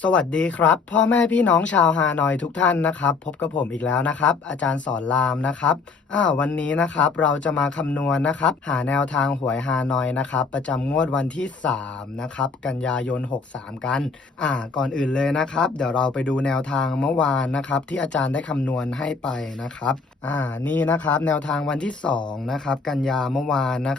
สวัสดีครับ พ่อแม่พี่น้องชาวฮานอยทุกท่านนะครับ พบกับผมอีกแล้วนะครับ อาจารย์สอนรามนะครับอ่าวันนี้นะครับเราจะมาคำนวณนะครับ หาแนวทางหวยฮานอยนะครับ ประจำงวดวันที่3นะครับกันยายน 63 กันอ่าก่อนอื่นเลยนะครับ เดี๋ยวเราไปดูแนวทางเมื่อวานนะครับ ที่อาจารย์ได้คำนวณให้ไปนะครับอ่านี่นะครับ แนวทางวันที่2นะครับกันยาเมื่อวานนะ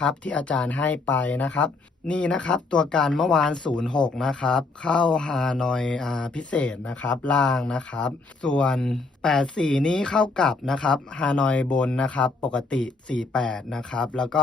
ครับ ที่อาจารย์ให้ไปนะครับนี่นะครับ ตัวการเมื่อวาน 06 นะครับ เข้าฮานอยอาพิเศษนะครับ ล่างนะครับ ส่วน 84 นี้เข้ากลับนะครับฮานอยบนนะครับ ปกติ 48 นะครับ แล้วก็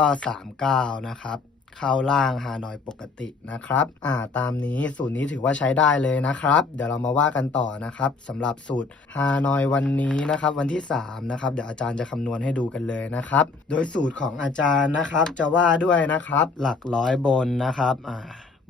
39 นะครับ เข้าล่างฮานอยปกตินะครับ อ่า ตามนี้สูตรนี้ถือว่าใช้ได้เลยนะครับ เดี๋ยวเรามาว่ากันต่อนะครับสำหรับสูตรฮานอยวันนี้นะครับ วันที่3นะครับ เดี๋ยวอาจารย์จะคำนวณให้ดูกันเลยนะครับ โดยสูตรของอาจารย์นะครับ จะว่าด้วยนะครับ หลักร้อยบนนะครับ อ่า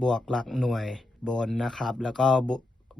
บวกหลักหน่วยบนนะครับ แล้วก็บว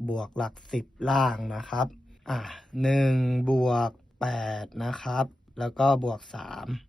บวกหลัก 10 ล่างนะครับ อ่าหนึ่งบวก8นะครับ แล้วก็บวก 3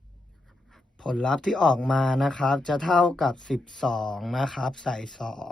ผลลัพธ์ที่ออกมานะครับ จะเท่ากับ 12 นะครับ ใส่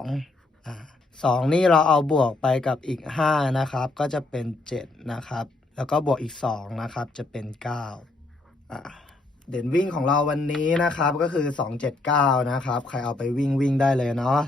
2อ่าสองนี่เราเอาบวกไปกับอีก 5 นะครับ ก็จะเป็น 7 นะครับ แล้วก็บวกอีก 2 นะครับ จะเป็น 9 อ่าเด่นวิ่งของเราวันนี้นะครับก็คือ 279 นะครับ ใครเอาไปวิ่งวิ่งได้เลยเนาะ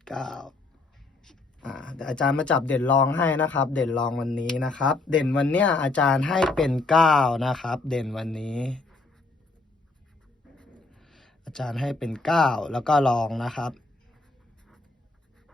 279อ่าเดี๋ยวอาจารย์มาจับเด่นรองให้นะครับ เด่นรองวันนี้นะครับ เด่นวันเนี้ยอาจารย์ให้เป็น 9 นะครับ เด่นวันนี้ จารย์ให้เป็น9แล้วก็รองนะครับ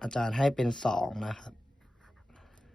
อาจารย์ให้เป็น2นะครับ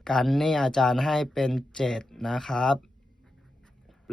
กันนี่อาจารย์ให้เป็น7นะครับ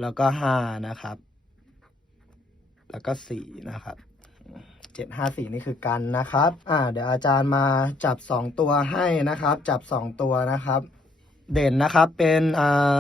แล้วก็5นะครับ แล้วก็4นะครับเจ็ดห้าสี่นี่คือกันนะครับ อ่า เดี๋ยวอาจารย์มาจับสองตัวให้นะครับ จับสองตัวนะครับ เด่นนะครับเป็นอ่า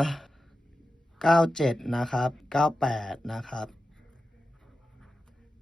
เก้าเจ็ดนะครับเก้าแปดนะครับ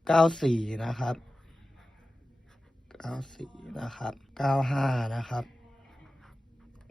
เก้าสี่นะครับเก้าสี่นะครับเก้าห้านะครับ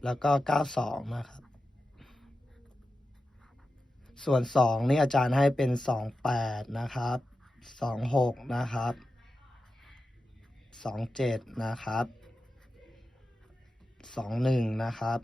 แล้วก็เก้าสองนะครับ ส่วนสองนี่อาจารย์ให้เป็นสองแปดนะครับสองหกนะครับสองเจ็ดนะครับสองหนึ่งนะครับ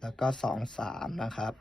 แล้วก็สองสามนะครับ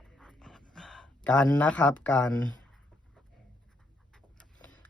กันนะครับกัน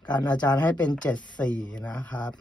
การอาจารย์ให้เป็นเจ็ดสี่นะครับ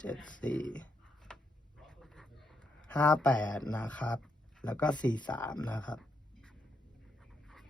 เจ็ดสี่ห้าแปดนะครับ แล้วก็สี่สามนะครับ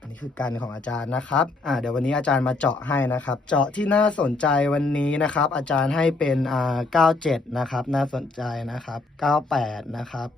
อันนี้คือการของอาจารย์นะครับอ่าเดี๋ยววันนี้อาจารย์มาเจาะให้นะครับ เจาะที่น่าสนใจวันนี้นะครับ อาจารย์ให้เป็นอ่า97 นะครับ น่าสนใจนะครับ 98 นะครับ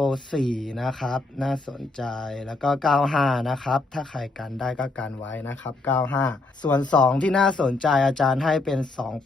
94 นะครับ น่าสนใจแล้วก็ 95 นะครับ ถ้าใครกันได้ก็กันไว้นะครับ 95 ส่วน 2 ที่น่าสนใจอาจารย์ให้เป็น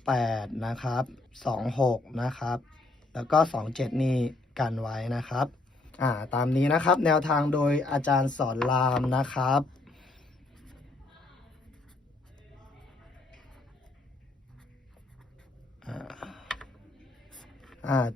28 นะครับ 26 นะครับ แล้วก็ 27 นี่กันไว้นะครับ อ่าตามนี้นะครับ แนวทางโดยอาจารย์สอนรามนะครับ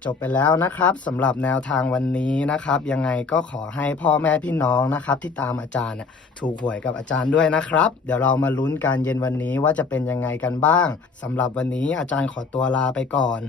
จบไปแล้วนะครับสำหรับแนวทางวันนี้นะครับ ยังไงก็ขอให้พ่อแม่พี่น้องนะครับ ที่ตามอาจารย์ถูกหวยกับอาจารย์ด้วยนะครับ เดี๋ยวเรามาลุ้นกันเย็นวันนี้ว่าจะเป็นยังไงกันบ้างสำหรับวันนี้อาจารย์ขอตัวลาไปก่อน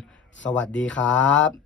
สวัสดีครับ